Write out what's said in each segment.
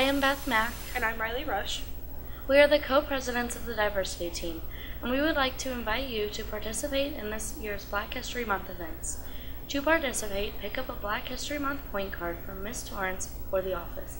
am Beth Mack. And I'm Riley Rush. We are the co-presidents of the diversity team, and we would like to invite you to participate in this year's Black History Month events. To participate, pick up a Black History Month point card from Ms. Torrance or the office.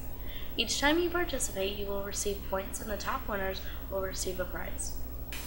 Each time you participate, you will receive points, and the top winners will receive a prize.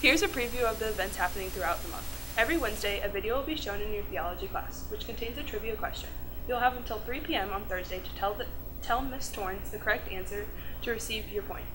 Here's a preview of the events happening throughout the month. Every Wednesday, a video will be shown in your theology class, which contains a trivia question. You'll have until 3 p.m. on Thursday to tell, the, tell Miss Torrance the correct answer to receive your point.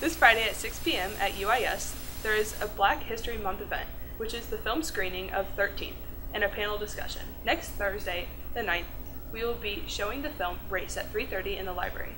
This Friday at 6 p.m. at UIS, there is a Black History Month event, which is the film screening of 13th and a panel discussion. Next Thursday, the 9th, we will be showing the film Race at 3:30 in the library.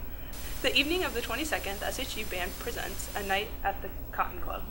The evening of the 22nd, the SHG band presents a night at the Cotton Club.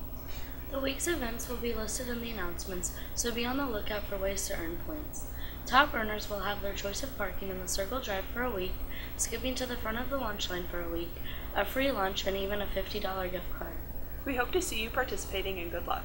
The week's events will be listed in the announcements, so be on the lookout for ways to earn points. Top earners will have their choice of parking in the Circle Drive for a week, skipping to the front of the lunch line for a week, a free lunch, and even a $50 gift card. We hope to see you participating and good luck.